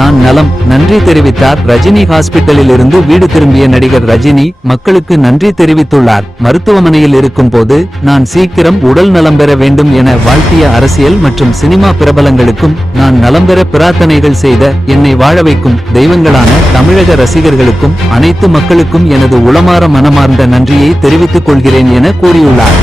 நான் நலம். நன்றி தெரிவித்தார். ரஜினி ஹாஸ்பிட்டலில் இருந்து வீடு திரும்பிய நடிகர் ரஜினி மக்களுக்கு நன்றி தெரிவித்துள்ளார். மருத்துவமனையில் இருக்கும் போது நான் சீக்கிரம் உடல் நலம் பெற வேண்டும் என வாழ்த்திய அரசியல் மற்றும் சினிமா பிரபலங்களுக்கும் நான் நலம் பெற பிரார்த்தனைகள் செய்த என்னை வாழ வைக்கும் தெய்வங்களான தமிழக ரசிகர்களுக்கும் அனைத்து மக்களுக்கும் எனது உளமாற மனமார்ந்த நன்றியை தெரிவித்துக் கொள்கிறேன் என கூறியுள்ளார்.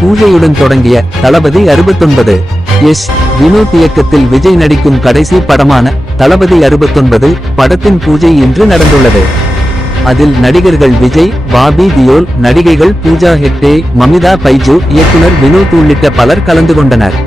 பூஜையுடன் தொடங்கிய தளபதி அறுபத்தொன்பது. எஸ் வினோத் இயக்கத்தில் விஜய் நடிக்கும் கடைசி படமான தளபதி அறுபத்தொன்பது படத்தின் பூஜை இன்று நடந்துள்ளது. அதில் நடிகர்கள் விஜய் பாபி தியோல் நடிகைகள் பூஜா ஹெக்டே மமிதா பைஜு இயக்குனர் வினோத் உள்ளிட்ட பலர் கலந்து கொண்டனர்.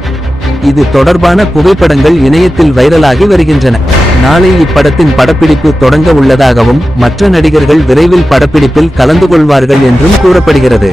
இது தொடர்பான புகைப்படங்கள் இணையத்தில் வைரலாகி வருகின்றன. நாளை இப்படத்தின் படப்பிடிப்பு தொடங்க உள்ளதாகவும் மற்ற நடிகர்கள் விரைவில் படப்பிடிப்பில் கலந்து கொள்வார்கள் என்றும் கூறப்படுகிறது.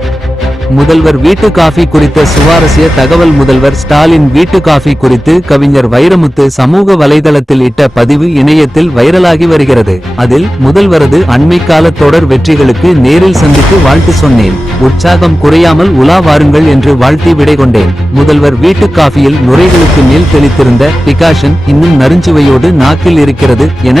முதல்வர் வீட்டு காஃபி குறித்த சுவாரஸ்ய தகவல் முதல்வர் ஸ்டாலின் வீட்டு காஃபி குறித்து கவிஞர் வைரமுத்து சமூக வலைதளத்தில் இட்ட பதிவு இணையத்தில் வைரலாகி வருகிறது. அதில் முதல்வரது அண்மைக்கால தொடர் வெற்றிகளுக்கு நேரில் சந்தித்து வாழ்த்து சொன்னேன். உற்சாகம் குறையாமல் உலா வாருங்கள் என்று வாழ்த்தி விடை கொண்டேன். முதல்வர் வீட்டு காஃபியில் நுரைகளுக்கு மேல் தெளித்திருந்த பிகாஷன் இன்னும் நறுஞ்சுவையோடு நாக்கில் இருக்கிறது என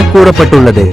கூறப்பட்டுள்ளது.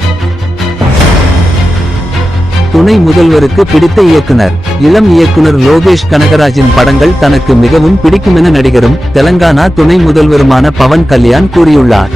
துணை முதல்வருக்கு பிடித்த இயக்குனர். இளம் இயக்குனர் லோகேஷ் கனகராஜின் படங்கள் தனக்கு மிகவும் பிடிக்குமென நடிகரும் தெலங்கானா துணை முதல்வருமான பவன் கல்யாண் கூறியுள்ளார்.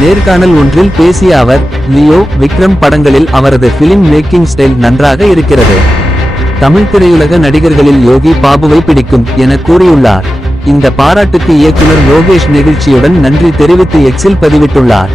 நேர்காணல் ஒன்றில் பேசிய அவர் லியோ விக்ரம் படங்களில் அவரது பிலிம் மேக்கிங் ஸ்டைல் நன்றாக இருக்கிறது. தமிழ் திரையுலக நடிகர்களில் யோகி பாபுவை பிடிக்கும் என கூறியுள்ளார். இந்த பாராட்டுக்கு இயக்குனர் லோகேஷ் நெகிழ்ச்சியுடன் நன்றி தெரிவித்து எக்ஸில் பதிவிட்டுள்ளார்.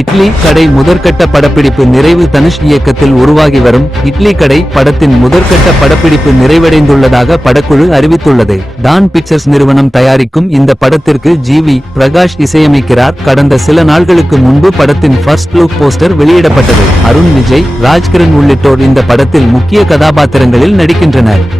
இட்லி கடை முதற்கட்ட படப்பிடிப்பு நிறைவு தனுஷ் இயக்கத்தில் உருவாகி வரும். இட்லி கடை படத்தின் முதற்கட்ட படப்பிடிப்பு நிறைவடைந்துள்ளதாக படக்குழு அறிவித்துள்ளது. டான் பிக்சர்ஸ் நிறுவனம் தயாரிக்கும் இந்த படத்திற்கு ஜிவி பிரகாஷ் இசையமைக்கிறார். கடந்த சில நாள்களுக்கு முன்பு படத்தின் ஃபர்ஸ்ட் லுக் போஸ்டர் வெளியிடப்பட்டது. அருண் விஜய் ராஜ்கிரண் உள்ளிட்டோர் இந்த படத்தில் முக்கிய கதாபாத்திரங்களில் நடிக்கின்றனர்.